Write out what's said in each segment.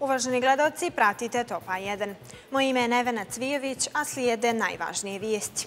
Uvaženi gledalci, pratite Topa 1. Moje ime je Nevena Cvijević, a slijede najvažnije vijesti.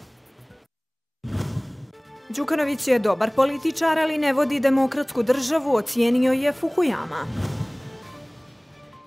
Đukanović je dobar političar, ali ne vodi demokratsku državu, ocijenio je Fukuyama.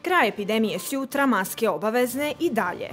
Kraj epidemije s jutra, maske obavezne i dalje.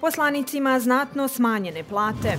Poslanicima znatno smanjene plate.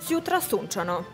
S jutra sunčano.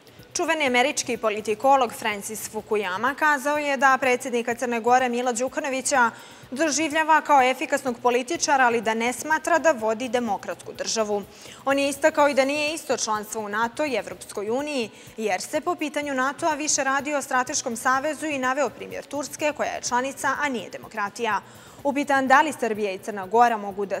Čuveni američki politikolog Francis Fukuyama kazao je da predsjednika Crne Gore Mila Đukanovića doživljava kao efikasnog političara, ali da ne smatra da vodi demokratsku državu. On je istakao i da nije isto članstvo u NATO i Evropskoj uniji, jer se po pitanju NATO-a više radi o strateškom savezu i naveo primjer Turske, koja je članica, a nije demokratija. Upitan da li Srbija i Crna Gora mogu da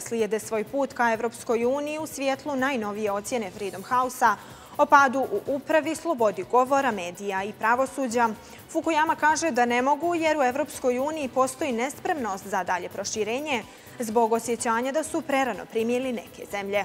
slijede svoj put ka Evropskoj uniji u svijetlu najnovije ocjene Freedom House-a, o padu u upravi, slobodi govora, medija i pravosuđa. Fukuyama kaže da ne mogu jer u Evropskoj uniji postoji nespremnost za dalje proširenje zbog osjećanja da su prerano primili neke zemlje.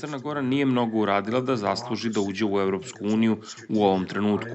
Crna Gora nije mnogo uradila da zasluži da uđe u Evropsku uniju u ovom trenutku.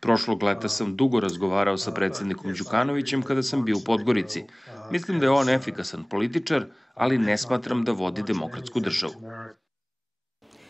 Prošlog leta sam dugo razgovarao sa predsjednikom Đukanovićem kada sam bio u Podgorici. Mislim da je on efikasan političar, ali ne smatram da vodi demokratsku državu.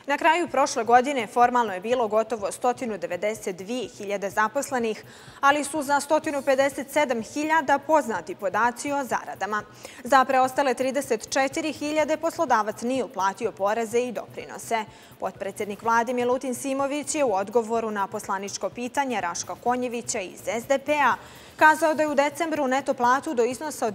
Na kraju prošle godine formalno je bilo gotovo 192.000 zaposlenih, ali su za 157.000 poznati podaci o zaradama. Za preostale 34.000 poslodavac nije uplatio poreze i doprinose. Potpredsjednik vladi Milutin Simović je u odgovoru na poslaničko pitanje Raška Konjevića iz SDP-a kazao da je u decembru neto platu do iznosa od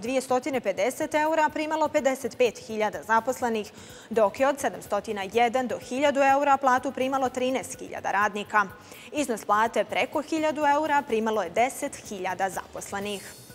250 eura primalo 55.000 zaposlenih, dok je od 701 do 1.000 eura platu primalo 13.000 radnika. Iznos plate preko 1.000 eura primalo je 10.000 zaposlenih.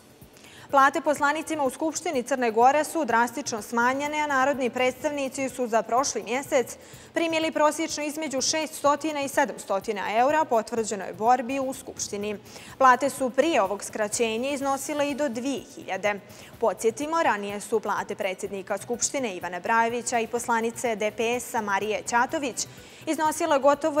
Plate poslanicima u Skupštini Crne Gore su drastično smanjene, a narodni predstavnici su za prošli mjesec primjeli prosječno između 600 i 700 eura potvrđenoj borbi u Skupštini. Plate su prije ovog skraćenja iznosile i do 2000. Podsjetimo, ranije su plate predsjednika Skupštine Ivana Brajevića i poslanice DPS-a Marije Ćatović iznosile gotovo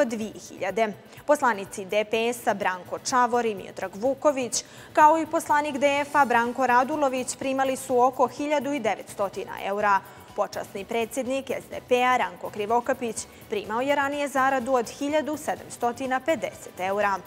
2000. Poslanici DPS-a Branko Čavor i Miodrag Vuković, kao i poslanik DF-a Branko Radulović, primali su oko 1900 eura. Počasni predsjednik SDP-a Ranko Krivokapić primao je ranije zaradu od 1750 eura.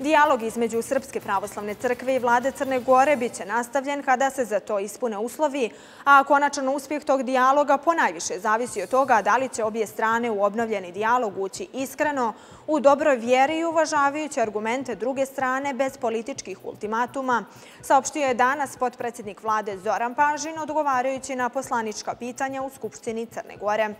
Dijalog između Srpske pravoslavne crkve i vlade Crne Gore biće nastavljen kada se za to ispune uslovi, a konačan uspjeh tog dijaloga ponajviše zavisi od toga da li će obje strane u obnovljeni dijalog ući iskreno, u dobroj vjeri i uvažavajući argumente druge strane bez političkih ultimatuma, saopštio je danas potpredsjednik vlade Zoran Pažin odgovarajući na poslanička pitanja u Skupštini Crne Gore.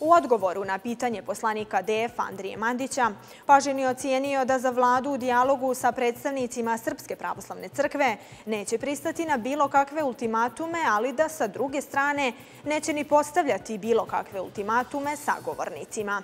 U odgovoru na pitanje poslanika DF Andrije Mandića, Pažin je ocijenio da za vladu u dijalogu sa predstavnicima Srpske pravoslavne crkve neće pristati na bilo kakve ultimatume, ali da sa druge strane neće ni postavljati bilo kakve ultimatume sagovornicima.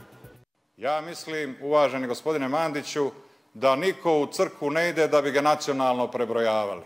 Ja mislim, uvaženi gospodine Mandiću, da niko u crku ne ide da bi ga nacionalno prebrojavali.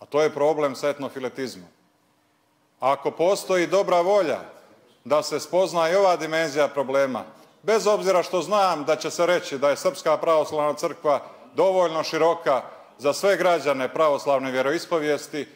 A to je problem sa etnofiletizmom. Ako postoji dobra volja da se spozna i ova dimenzija problema, bez obzira što znam da će se reći da je Srpska pravoslavna crkva dovoljno široka za sve građane pravoslavne vjeroispovijesti,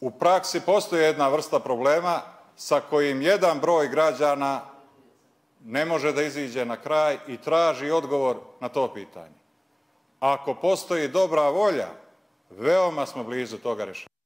u praksi postoji jedna vrsta problema sa kojim jedan broj građana ne može da iziđe na kraj i traži odgovor na to pitanje. Ako postoji dobra volja, veoma smo blizu toga rešenja.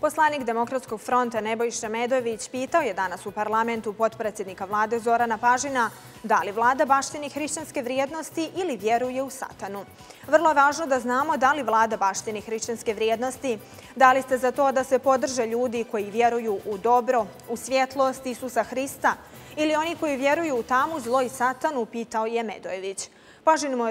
Poslanik Demokratskog fronta Nebojša Medović pitao je danas u parlamentu potpredsjednika vlade Zorana Pažina da li vlada baštini hrišćanske vrijednosti ili vjeruje u satanu. Vrlo je važno da znamo da li vlada baštini hrišćanske vrijednosti, da li ste za to da se podrže ljudi koji vjeruju u dobro, u svjetlost Isusa Hrista, ili oni koji vjeruju u tamu zlo i satanu, pitao je Medojević. Pažin mu je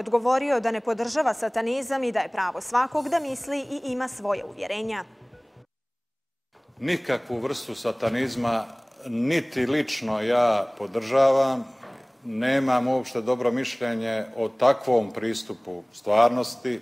odgovorio da ne podržava satanizam i da je pravo svakog da misli i ima svoje uvjerenja. Nikakvu vrstu satanizma niti lično ja podržavam. Nemam uopšte dobro mišljenje o takvom pristupu stvarnosti.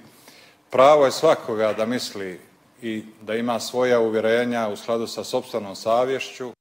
Pravo je svakoga da misli i da ima svoja uvjerenja u skladu sa sobstvenom savješću.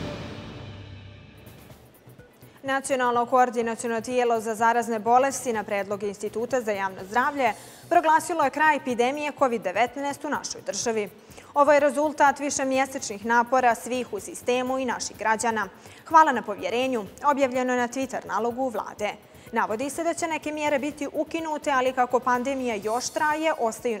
Nacionalno koordinacijono tijelo za zarazne bolesti na predlog Instituta za javno zdravlje proglasilo je kraj epidemije COVID-19 u našoj državi. Ovo je rezultat više mjesečnih napora svih u sistemu i naših građana. Hvala na povjerenju, objavljeno na Twitter nalogu vlade. Navodi se da će neke mjere biti ukinute, ali kako pandemija još traje, ostaju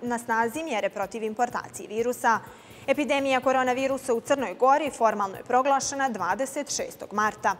na snazi mjere protiv importacije virusa. Epidemija koronavirusa u Crnoj Gori formalno je proglašena 26. marta.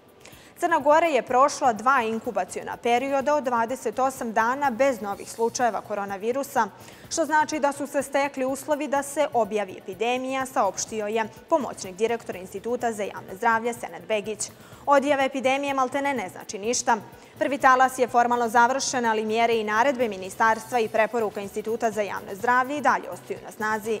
Crna Gora je prošla dva inkubacijona perioda od 28 dana bez novih slučajeva koronavirusa, što znači da su se stekli uslovi da se objavi epidemija, saopštio je pomoćnik direktora Instituta za javne zdravlje Senad Begić. Odjava epidemije maltene ne znači ništa. Prvi talas je formalno završen, ali mjere i naredbe ministarstva i preporuka Instituta za javne zdravlje i dalje ostaju na snazi.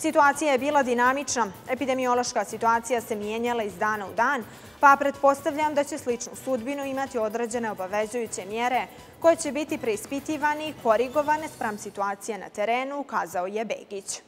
Situacija je bila dinamična, epidemiološka situacija se mijenjala iz dana u dan, pa pretpostavljam da će sličnu sudbinu imati odrađene obavezujuće mjere koje će biti preispitivane i korigovane sprem situacije na terenu, ukazao je Begić.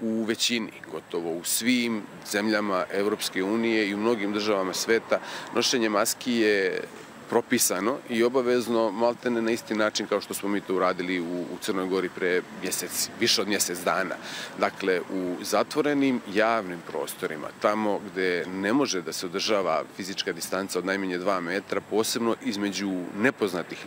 U većini, gotovo u svim zemljama Evropske unije i u mnogim državama sveta, nošenje maski je propisano i obavezno maltene na isti način kao što smo mi to uradili u, u Crnoj Gori pre mjesec, više od mjesec dana. Dakle, u zatvorenim javnim prostorima, tamo gde ne može da se održava fizička distanca od najmanje 2 metra, posebno između nepoznatih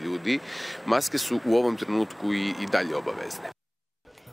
ljudi, maske su u ovom trenutku i, i dalje obavezne.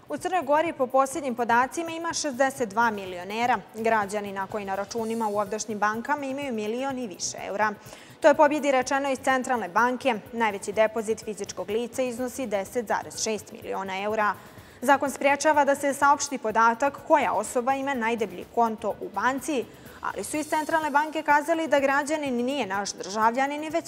U Crnoj Gori po posljednjim podacima ima 62 milionera. Građani na koji na računima u ovdašnjim bankama imaju milion i više eura. To je pobjedi rečeno iz Centralne banke. Najveći depozit fizičkog lica iznosi 10,6 miliona eura. Zakon spriječava da se saopšti podatak koja osoba ima najdeblji konto u banci, ali su iz Centralne banke kazali da građanin nije naš državljanin, već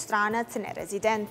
stranac, nerezident.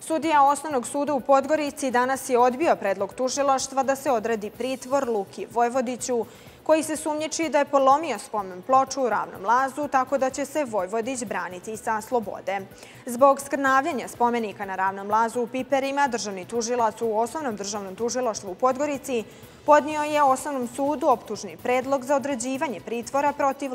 Sudija Osnovnog suda u Podgorici danas je odbio predlog tužiloštva da se odredi pritvor Luki Vojvodiću, koji se sumnjiči da je polomio spomen ploču u ravnom lazu, tako da će se Vojvodić braniti sa slobode. Zbog skrnavljanja spomenika na ravnom lazu u Piperima, državni tužilac u Osnovnom državnom tužiloštvu u Podgorici podnio je Osnovnom sudu optužni predlog za određivanje pritvora protiv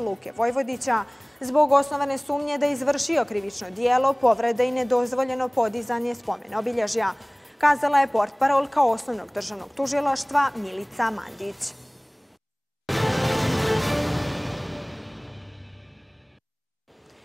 Luke Vojvodića zbog osnovane sumnje da je izvršio krivično dijelo, povrede i nedozvoljeno podizanje spomen obilježja, kazala je portparolka Osnovnog državnog tužiloštva Milica Mandić.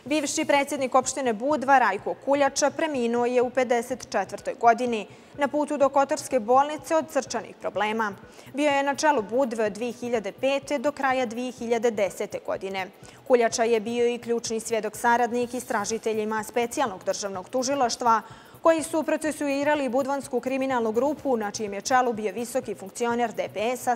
Bivši predsjednik opštine Budva, Rajko Kuljača, preminuo je u 54. godini na putu do Kotorske bolnice od srčanih problema. Bio je na čelu Budve od 2005. do kraja 2010. godine. Kuljača je bio i ključni svjedok saradnik istražiteljima specijalnog državnog tužiloštva koji su procesuirali Budvansku kriminalnu grupu na čijem je čelu bio visoki funkcioner DPS-a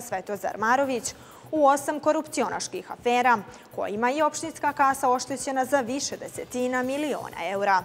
Svetozar Marović u osam korupcionaških afera, kojima je opštinska kasa oštećena za više desetina miliona eura.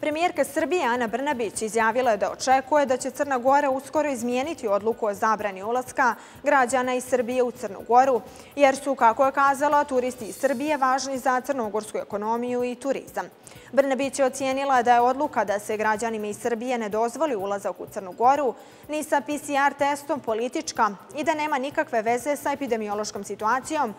Premijerka Srbije Ana Brnabić izjavila je da očekuje da će Crna Gora uskoro izmijeniti odluku o zabrani ulaska građana iz Srbije u Crnu Goru, jer su, kako je kazala, turisti iz Srbije važni za crnogorsku ekonomiju i turizam. Brnabić je ocijenila da je odluka da se građanima iz Srbije ne dozvoli ulazak u Crnu Goru ni sa PCR testom politička i da nema nikakve veze sa epidemiološkom situacijom,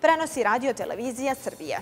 prenosi radio televizija Srbije.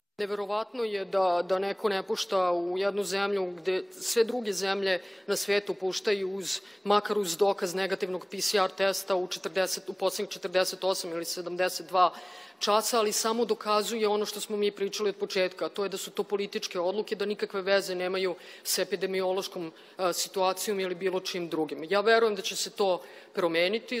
Neverovatno je da, da neko ne pušta u jednu zemlju gde sve druge zemlje na svetu puštaju uz, makar uz dokaz negativnog PCR testa u, 40, u posljednjih 48 ili 72 časa, ali samo dokazuje ono što smo mi pričali od početka, to je da su to političke odluke, da nikakve veze nemaju sa epidemiološkom situacijom ili bilo čim drugim. Ja verujem da će se to promeniti,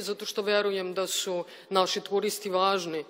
zato što verujem da su naši turisti važni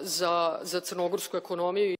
za, za crnogorsku ekonomiju.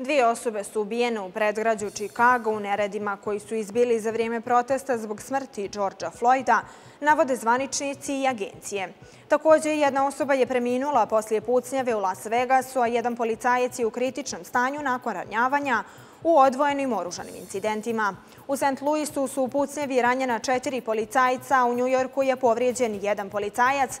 Dvije osobe su ubijene u predgrađu Čikaga u neredima koji su izbili za vrijeme protesta zbog smrti Đorđa Floyda, navode zvaničnici i agencije. Također, jedna osoba je preminula poslije pucnjave u Las Vegasu, a jedan policajac je u kritičnom stanju nakon ranjavanja u odvojenim oružanim incidentima. U St. Louisu su u pucnjevi ranjena četiri policajca, a u Njujorku je povrijeđen jedan policajac,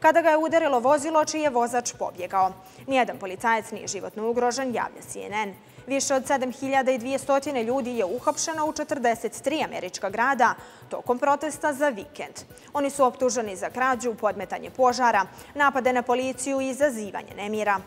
kada ga je udarilo vozilo čiji je vozač pobjegao. Nijedan policajac nije životno ugrožen, javlja CNN. Više od 7200 ljudi je uhapšeno u 43 američka grada tokom protesta za vikend. Oni su optuženi za krađu, podmetanje požara, napade na policiju i zazivanje nemira.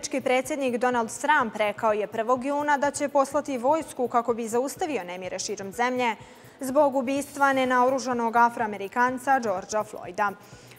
Američki predsjednik Donald Trump rekao je 1. juna da će poslati vojsku kako bi zaustavio nemire širom zemlje zbog ubistva nenaoružanog afroamerikanca Georgea Floyda.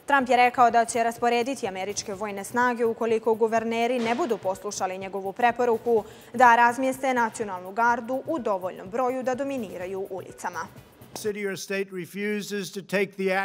Trump je rekao da će rasporediti američke vojne snage ukoliko guverneri ne budu poslušali njegovu preporuku da razmijeste nacionalnu gardu u dovoljnom broju da dominiraju ulicama.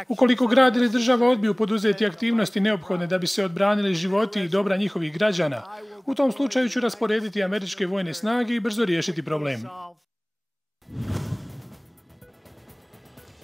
Ukoliko grad ili država odbiju poduzeti aktivnosti neophodne da bi se odbranili životi i dobra njihovih građana, u tom slučaju ću rasporediti američke vojne snage i brzo riješiti problem.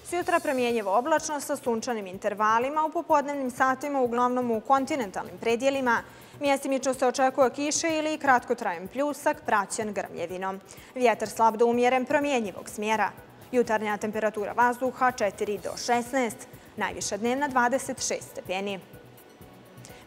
Sjutra premijenjevo oblačno sa sunčanim intervalima u popodnevnim satima, uglavnom u kontinentalnim predjelima. Mjestimično se očekuje kiše ili kratkotrajan pljusak praćen grmljevinom. Vjetar slab do umjeren promjenjivog smjera. Jutarnja temperatura vazduha 4 do 16, najviša dnevna 26 stepeni.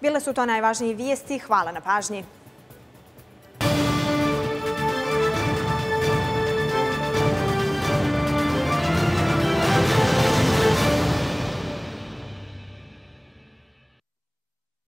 Bile su to najvažniji vijesti. Hvala na pažnji.